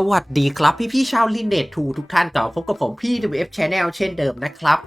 สวัสดีครับพี่พี่ชาวลินเนตทูทุกท่านกลับมาพบกับผมพี่ WF Channel เช่นเดิมนะครับ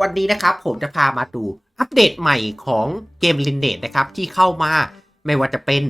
วันนี้นะครับผมจะพามาดูอัปเดตใหม่ของเกมลินเนตนะครับที่เข้ามาไม่ว่าจะเป็น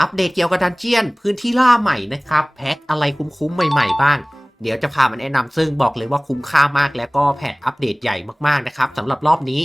อัปเดตเกี่ยวกับดันเจียน พื้นที่ล่าใหม่นะครับ แพ็คอะไรคุ้มๆใหม่ๆบ้าง เดี๋ยวจะพามาแนะนำซึ่งบอกเลยว่าคุ้มค่ามาก แล้วก็แพทอัปเดตใหญ่มากๆนะครับสำหรับรอบนี้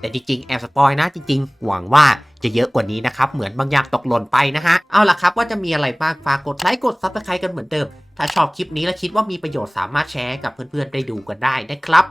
แต่จริงๆ แอบสปอยนะจริงๆ หวังว่าจะเยอะกว่านี้นะครับ เหมือนบางอย่างตกหล่นไปนะฮะ เอาล่ะครับว่าจะมีอะไรบ้างฝากกดไลค์กดซับสไครต์กันเหมือนเดิม ถ้าชอบคลิปนี้และคิดว่ามีประโยชน์สามารถแชร์กับเพื่อนๆ ได้ดูกันได้นะครับ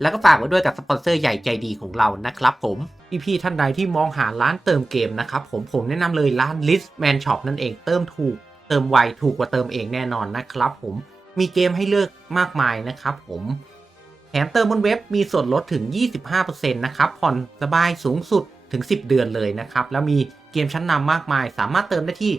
แล้วก็ฝากไว้ด้วยกับสปอนเซอร์ใหญ่ใจดีของเรานะครับผมพี่ๆท่านใดที่มองหาร้านเติมเกมนะครับผมผมแนะนำเลยร้าน Listman Shop นั่นเองเติมถูก เติมไวถูกกว่าเติมเองแน่นอนนะครับผมมีเกมให้เลือกมากมายนะครับผม แถมเติมบนเว็บมีส่วนลดถึง 25%นะครับ ผ่อนสบายสูงสุดถึง 10 เดือนเลยนะครับ แล้วมีเกมชั้นนำมากมาย สามารถเติมได้ที่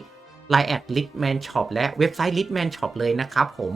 Line แอด Litman Shop และเว็บไซต์ Litman Shop เลยนะครับผม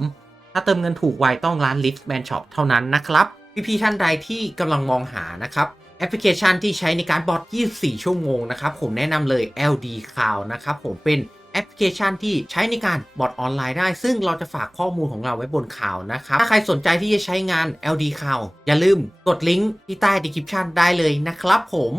ถ้าเติมเงินถูกไวต้องร้าน Litman Shop เท่านั้นนะครับพี่ๆท่านใดที่กำลังมองหานะครับแอปพลิเคชันที่ใช้ในการบอท24 ชั่วโมงนะครับผมแนะนำเลย LD Cloud นะครับผมเป็น แอปพลิเคชันที่ใช้ในการบอทออนไลน์ได้ ซึ่งเราจะฝากข้อมูลของเราไว้บนข่าวนะครับ ถ้าใครสนใจที่จะใช้งาน LD Cloud อย่าลืมกดลิงก์ที่ใต้ description ได้เลยนะครับผม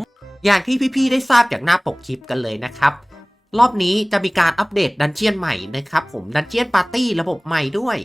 อย่างที่พี่ๆได้ทราบจากหน้าปกคลิปกันเลยนะครับรอบนี้จะมีการอัปเดตดันเจียนใหม่นะครับผมดันเจียนปาร์ตี้ระบบใหม่ด้วย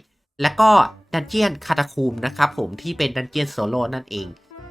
แล้วก็ดันเจียนคาตาคูมนะครับผมที่เป็นดันเจียนโซโล่นั่นเอง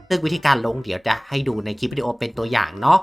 ซึ่งวิธีการลงเดี๋ยวจะให้ดูในคลิปวิดีโอเป็นตัวอย่างเนาะ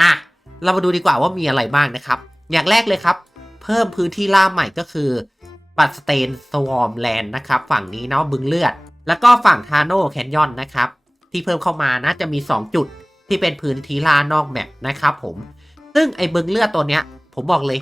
อะเรามาดูดีกว่าว่ามีอะไรบ้างนะครับ อย่างแรกเลยครับ เพิ่มพื้นที่ล่าใหม่ก็คือบัตสเตนสวอมแลนด์นะครับ ฝั่งนี้เนาะบึงเลือด แล้วก็ฝั่งทาโนแคนยอนนะครับ ที่เพิ่มเข้ามานะจะมี 2 จุดที่เป็นพื้นที่ล่านอกแมปนะครับผม ซึ่งไอ้บึงเลือดตัวเนี้ย ผมบอกเลย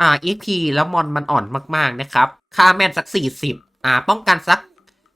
อ่า EP แล้วมอนมันอ่อนมากๆนะครับ ค่าแมนสัก 40 อ่า ป้องกันสัก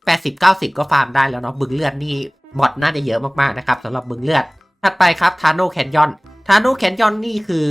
80 90 ก็ฟาร์มได้แล้วเนาะบึงเลือดนี่บอทน่าจะเยอะมากๆนะครับสำหรับบึงเลือด ถัดไปครับทาโนแคนยอนทาโนแคนยอนนี่คือ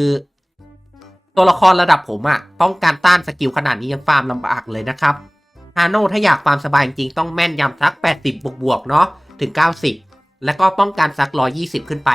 ตัวละครระดับผมอะป้องกันต้านสกิลขนาดนี้ยังฟาร์มลำบากเลยนะครับฮาโน่ถ้าอยากฟาร์มสบายจริงต้องแม่นยำสัก 80 บวกบวกๆเนาะถึง 90 แล้วก็ป้องกันสัก 120 ขึ้นไป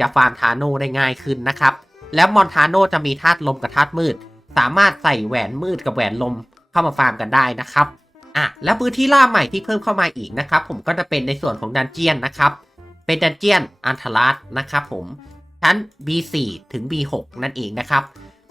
จะฟาร์มทาโน่ได้ง่ายขึ้นนะครับ แล้วมอนทาโน่จะมีธาตุลมกับธาตุมืด สามารถใส่แหวนมืดกับแหวนลมเข้ามาฟาร์มกันได้นะครับอะแล้วพื้นที่ล่าใหม่ที่เพิ่มเข้ามาอีกนะครับ ผมก็จะเป็นในส่วนของดันเจียนนะครับ เป็นดันเจียนอันทลัสนะครับผมชั้น B4 ถึง B6 นั่นเองนะครับ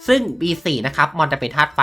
ซึ่ง B4 นะครับมอนจะเป็นธาตุไฟ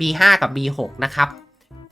B5 กับ B6 นะครับ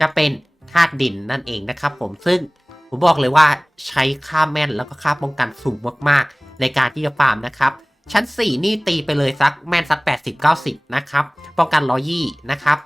จะเป็นธาตุดินนั่นเองนะครับ ผมซึ่งผมบอกเลยว่าใช้ค่าแม่นแล้วก็ค่าป้องกันสูงมากๆ ในการที่จะฟาร์มนะครับ ชั้น 4 นี่ตีไปเลยสักแม่นสัก 80-90 นะครับ ป้องกัน 120 นะครับ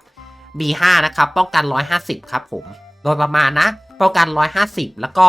B5 นะครับ ป้องกัน 150 ครับผม โดยประมาณนะ ป้องกัน 150 แล้วก็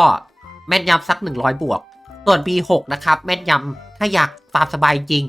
แม่นยำสัก 100 บวก ส่วน B6 นะครับ แม่นยำถ้าอยากฟาร์มสบายจริง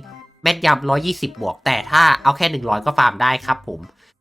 แม่นยำ120 บวก แต่ถ้าเอาแค่ 100 ก็ฟาร์มได้ครับผม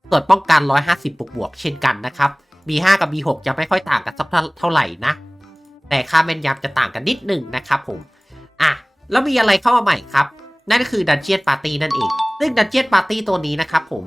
ส่วนป้องกัน 150 บวกบวกเช่นกันนะครับ B5 กับ B6 จะไม่ค่อยต่างกันสักเท่าไหร่นะ แต่ค่าแม่นยำจะต่างกันนิดหนึ่งนะครับผม อะ แล้วมีอะไรเข้ามาใหม่ครับ นั่นก็คือดันเจียนปาร์ตี้นั่นเอง ซึ่งดันเจียนปาร์ตี้ตัวนี้นะครับผม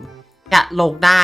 จะลงได้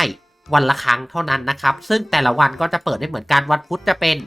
วันละครั้งเท่านั้นนะครับ ซึ่งแต่ละวันก็จะเปิดได้เหมือนกัน วันพุธจะเป็น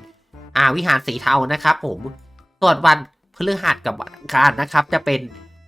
อ่าวิหารสีเทานะครับผม ส่วนวันพฤหัสกับวันอังคารนะครับ จะเป็น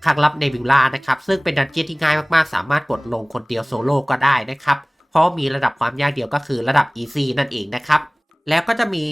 คลังลับเนบิวล่านะครับ ซึ่งเป็นดันเจี้ยนที่ง่ายมากๆ สามารถกดลงคนเดียวโซโล่ก็ได้นะครับ เพราะมีระดับความยากเดียวก็คือระดับ Easy นั่นเองนะครับ แล้วก็จะมี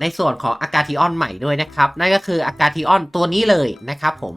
ในส่วนของอากาทิออนใหม่ด้วยนะครับ นั่นก็คืออากาทิออนตัวนี้เลยนะครับผม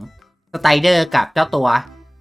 สไตเดอร์กับเจ้าตัว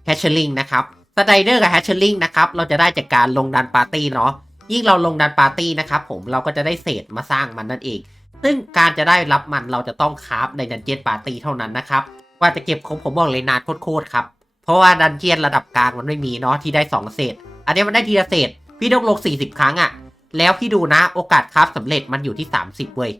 แฮชเชอร์ลิงนะครับสไตเดอร์กับแฮชเชอร์ลิงนะครับเราจะได้จากการลงดันปาร์ตี้เนาะยิ่งเราลงดันปาร์ตี้นะครับผมเราก็จะได้เศษมาสร้างมันนั่นเอง ซึ่งการจะได้รับมันเราจะต้องคราฟในดันเจียนปาร์ตี้เท่านั้นนะครับ ว่าจะเก็บครบผมบอกเลยนานโคตรๆครับ เพราะว่าดันเจียนระดับกลางมันไม่มีเนาะที่ได้ 2 เศษ อันนี้มันได้ทีละเศษ พี่ต้องลง 40 ครั้งอะ่ะ แล้วพี่ดูนะโอกาสคราฟสำเร็จมันอยู่ที่ 30เว้ย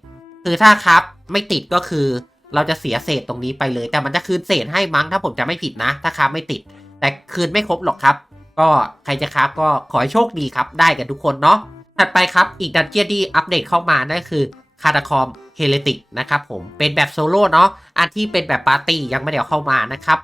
คือถ้าครับไม่ติดก็คือเราจะเสียเศษตรงนี้ไปเลย แต่มันจะคืนเศษให้มั้งถ้าผมจะไม่ผิดนะ ถ้าครับไม่ติด แต่คืนไม่ครบหรอกครับ ก็ใครจะครับก็ขอให้โชคดีครับได้กันทุกคนเนาะถัดไปครับอีกดันเจียนที่อัปเดตเข้ามานั่นคือ คาตาคอมเฮเลติกนะครับผมเป็นแบบโซโล่เนาะอันที่เป็นแบบปาร์ตี้ยังไม่ได้เอาเข้ามานะครับ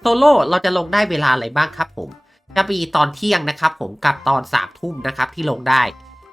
โซโล่เราจะลงได้เวลาอะไรบ้างครับผมจะมีตอนเที่ยงนะครับผมกับตอนสามทุ่มนะครับที่ลงได้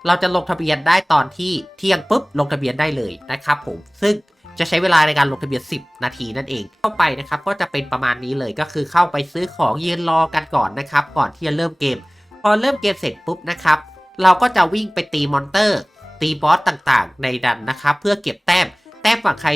เราจะลงทะเบียนได้ตอนที่เที่ยงปุ๊บลงทะเบียนได้เลยนะครับผมซึ่งจะใช้เวลาในการลงทะเบียน 10 นาทีนั่นเอง เข้าไปนะครับก็จะเป็นประมาณนี้เลยก็คือเข้าไปซื้อของยืนรอกันก่อนนะครับก่อนที่จะเริ่มเกม พอเริ่มเกมเสร็จปุ๊บนะครับเราก็จะวิ่งไปตีมอนเตอร์ ตีบอสต่างๆ ในดันนะครับ เพื่อเก็บแต้ม แต้มฝั่งใคร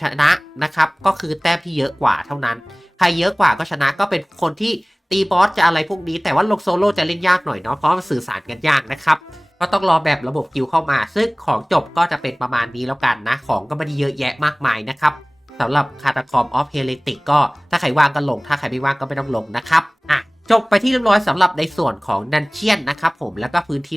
ชนะนะครับ ก็คือแต้มที่เยอะกว่าเท่านั้น ใครเยอะกว่าก็ชนะก็เป็นคนที่ตีบอสจะอะไรพวกนี้ แต่ว่าลงโซโล่จะเล่นยากหน่อยเนาะเพราะมันสื่อสารกันยากนะครับก็ต้องรอแบบระบบกิวเข้ามา ซึ่งของจบก็จะเป็นประมาณนี้แล้วกันนะ ของก็ไม่ได้เยอะแยะมากมายนะครับสำหรับคาตาคอมออฟเฮเลติกก็ถ้าใครว่างก็ลง ถ้าใครไม่ว่างก็ไม่ต้องลงนะครับอะจบไปที่เรียบร้อยสำหรับในส่วนของดันเจียนนะครับผมแล้วก็พื้นที่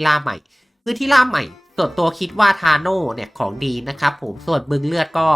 ล่าใหม่ พื้นที่ล่าใหม่ ส่วนตัวคิดว่าทาโน่เนี่ยของดีนะครับผมส่วนบึงเลือดก็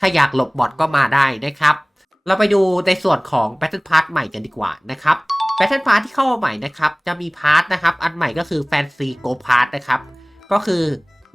ถ้าอยากหลบบอทก็มาได้นะครับ เราไปดูในส่วนของ Battle Pass ใหม่กันดีกว่านะครับ Battle Pass ที่เข้ามาใหม่นะครับ จะมีพาร์ทนะครับ อันใหม่ก็คือ Fancy Go Pass นะครับ ก็คือ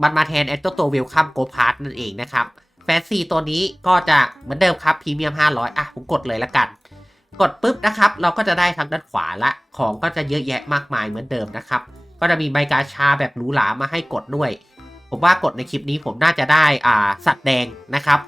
มันมาแทน a อ t o t o Welcome Go Pass นั่นเองนะครับ Fancy ตัวนี้ก็จะเหมือนเดิมครับพรีเมียม500 อะ ผมกดเลยละกัน กดปุ๊บนะครับ เราก็จะได้ทางด้านขวาละของก็จะเยอะแยะมากมายเหมือนเดิมนะครับ ก็จะมีใบกาชาแบบหรูหรามาให้กดด้วย ผมว่ากดในคลิปนี้ผมน่าจะได้อ่าสัตว์แดงนะครับ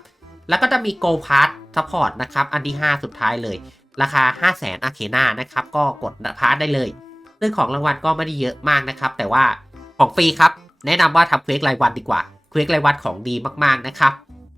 แล้วก็จะมี Go Pass Support นะครับ อันที่ 5 สุดท้ายเลย ราคา 5 0 0 0 0 0อาเคนานะครับ ก็กดพาร์ทได้เลยซึ่งของรางวัลก็ไม่ได้เยอะมากนะครับ แต่ว่าของฟรีครับ แนะนำว่าทำเควกรายวันดีกว่าเควกรายวันของดีมากๆนะครับ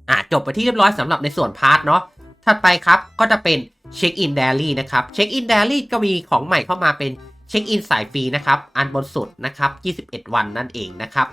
อะจบไปที่เรียบร้อยสำหรับในส่วนพาร์ทเนาะถัดไปครับก็จะเป็นเช็คอินเดลี่นะครับเช็คอินเดลี่ก็มีของใหม่เข้ามาเป็น เช็คอินสายฟรีนะครับ อันบนสุดนะครับ 21 วันนั่นเองนะครับ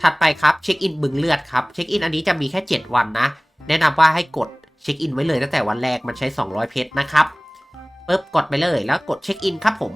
ถัดไปครับเช็คอินบึงเลือดครับ เช็คอินอันนี้จะมีแค่ 7 วันนะ แนะนำว่าให้กดเช็คอินไว้เลยตั้งแต่วันแรกมันใช้ 200 เพชรนะครับปึ๊บกดไปเลยแล้วกดเช็คอินครับผม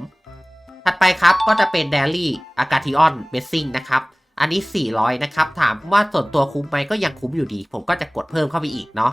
ถัดไปครับก็จะเป็นเดลี่อากาทิออนเบสซิ่งนะครับ อันนี้ 400 นะครับ ถามว่าส่วนตัวคุ้มไหมก็ยังคุ้มอยู่ดี ผมก็จะกดเพิ่มเข้าไปอีกเนาะ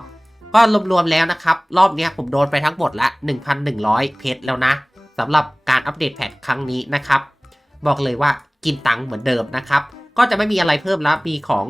ก็รวมๆแล้วนะครับ รอบนี้ผมโดนไปทั้งหมดละ 1,100 เพชรแล้วนะ สำหรับการอัปเดตแพทครั้งนี้นะครับ บอกเลยว่ากินตังเหมือนเดิมนะครับ ก็จะไม่มีอะไรเพิ่มแล้วมีของ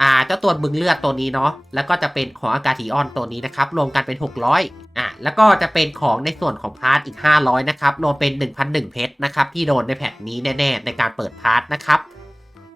อ่าเจ้าตัวบึงเลือดตัวนี้เนาะ แล้วก็จะเป็นของอากาธิออนตัวนี้นะครับ รวมกันเป็น 600อะแล้วก็จะเป็นของในส่วนของพาร์ทอีก 500 นะครับ รวมเป็น 1,001 เพชรนะครับ ที่โดนในแพทนี้แน่ ๆ ในการเปิดพาร์ทนะครับ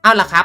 เอาละครับ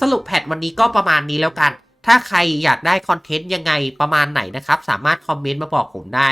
สรุปแพทวันนี้ก็ประมาณนี้แล้วกัน ถ้าใครอยากได้คอนเทนต์ยังไงประมาณไหนนะครับ สามารถคอมเมนต์มาบอกผมได้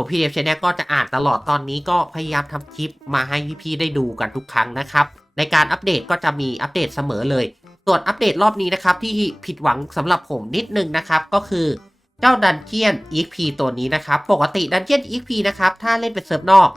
ผมพี่เดฟชแนลก็จะอ่านตลอดตอนนี้ก็พยายามทำคลิปมาให้พี่ๆได้ดูกันทุกครั้งนะครับ ในการอัปเดตก็จะมีอัปเดตเสมอเลย ส่วนอัปเดตรอบนี้นะครับที่ผิดหวังสำหรับผมนิดนึงนะครับก็คือเจ้าดันเจียน EXP ตัวนี้นะครับ ปกติดันเจียน EXP นะครับ ถ้าเล่นเป็นเซิร์ฟนอก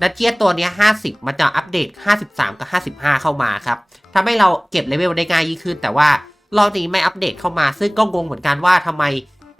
ดันเจียนตัวนี้ 50 มันจะอัปเดต 53 กับ 55 เข้ามาครับทำให้เราเก็บเลเวลได้ง่ายยิ่งขึ้น แต่ว่ารอบนี้ไม่อัปเดตเข้ามา ซึ่งก็งงเหมือนกันว่าทำไม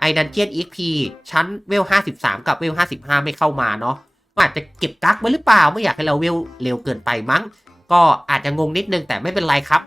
ไอ้ดันเจียน EXP ชั้นเวล 53 กับเวล 55 ไม่เข้ามาเนาะก็อาจจะเก็บกักไว้หรือเปล่า ไม่อยากให้เราเวลเร็วเกินไปมั้ง ก็อาจจะงงนิดนึงแต่ไม่เป็นไรครับ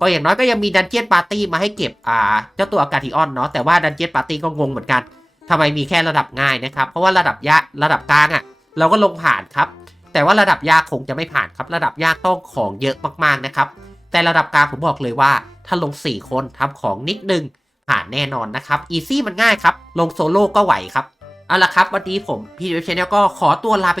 ก็อย่างน้อยก็ยังมีดันเจียนปาร์ตี้มาให้เก็บอ่าเจ้าตัวอากาธิออนเนาะแต่ว่าดันเจียนปาร์ตี้ก็งงเหมือนกันทำไมมีแค่ระดับง่ายนะครับเพราะว่าระดับยากระดับกลางอะ่ะ เราก็ลงผ่านครับ แต่ว่าระดับยากคงจะไม่ผ่านครับระดับยากต้องของเยอะมากๆนะครับแต่ระดับกลางผมบอกเลยว่าถ้าลง 4 คนทำของนิดนึง ผ่านแน่นอนนะครับอีซี่มันง่ายครับ ลงโซโล่ก็ไหวครับ เอาละครับวันนี้ผมพี่เว็บชแนลก็ขอตัวลาไป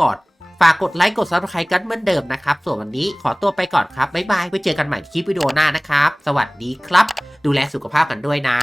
ก่อน ฝากกดไลค์กดซับสไครต์กันเหมือนเดิมนะครับ ส่วนวันนี้ขอตัวไปก่อนครับบ๊ายบายไว้เจอกันใหม่คลิปวิดีโอหน้านะครับ สวัสดีครับ ดูแลสุขภาพกันด้วยนะ